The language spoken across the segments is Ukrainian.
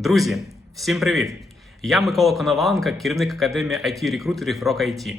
Друзі, всім привіт! Я Микола Коноваленко, керівник академії it рекрутерів Rock IT.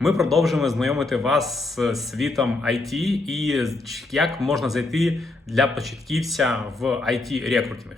Ми продовжуємо знайомити вас з світом IT і як можна зайти для початківця в it рекрутинг.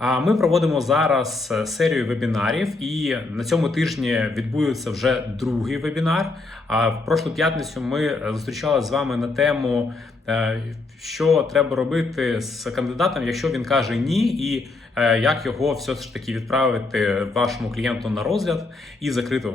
Ми проводимо зараз серію вебінарів, і на цьому тижні відбудеться вже другий вебінар. А в прошлу п'ятницю ми зустрічалися з вами на тему, е, що треба робити з кандидатом, якщо він каже ні, і як його все ж таки відправити вашому клієнту на розгляд і закрити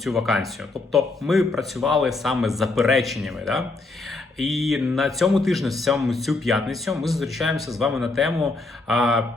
цю вакансію. Тобто ми працювали саме з запереченнями. Да? І на цьому тижні, цю п'ятницю, ми зустрічаємося з вами на тему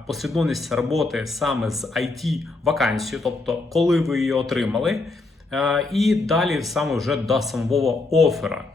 послідовність роботи саме з it вакансією, тобто коли ви її отримали, і далі саме вже до самого оффера.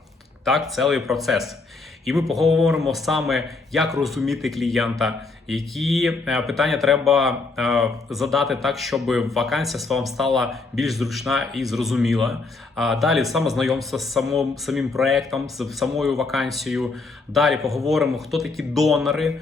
Так, цілий процес. І ми поговоримо саме, як розуміти клієнта, які е, питання треба е, задати так, щоб вакансія вам стала більш зручна і зрозуміла. Далі саме знайомство з самим, самим проектом, з самою вакансією. Далі поговоримо, хто такі донори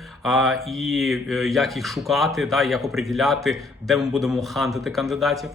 і е, як їх шукати, як оприділяти, де ми будемо хантити кандидатів.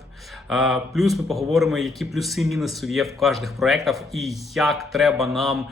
Плюс ми поговоримо, які плюси і мінуси є в кожних проектах, і як треба нам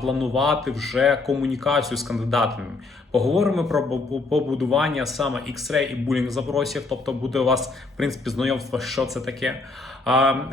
планувати вже комунікацію з кандидатами. Поговоримо про побудування саме X-ray і булінг запросів, тобто буде у вас в принципі знайомство, що це таке.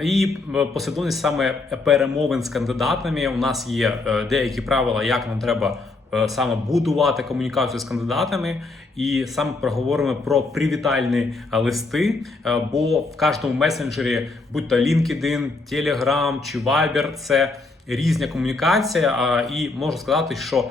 І е, послідовність саме перемовин з кандидатами. У нас є е, деякі правила, як нам треба е, саме будувати комунікацію з кандидатами, і саме проговоримо про привітальні листи. Бо в кожному месенджері, будь то LinkedIn, Telegram чи Viber, це різна комунікація. І можу сказати, що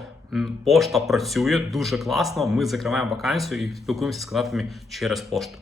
пошта працює дуже класно. Ми закриваємо вакансію і спілкуємося з кандидатами через пошту.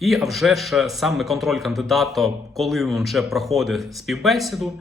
І а вже ж саме контроль кандидата, коли він вже проходить співбесіду,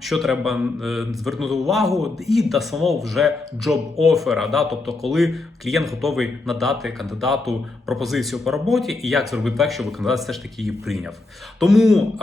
що треба е, звернути увагу, і до самого вже джоб офера, да, тобто коли клієнт готовий надати кандидату пропозицію по роботі, і як зробити так, щоб кандидат все ж таки її прийняв. Тому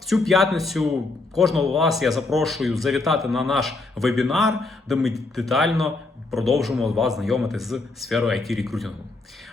цю п'ятницю кожного вас я запрошую завітати на наш вебінар, де ми детально продовжимо вас знайомити з сферою it рекрутингу.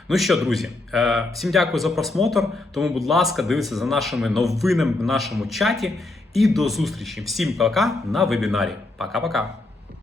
Ну що, друзі, е, всім дякую за просмотр. Тому, будь ласка, дивіться за нашими новинами в нашому чаті. І до зустрічі. Всім пока на вебінарі. Пока-пока.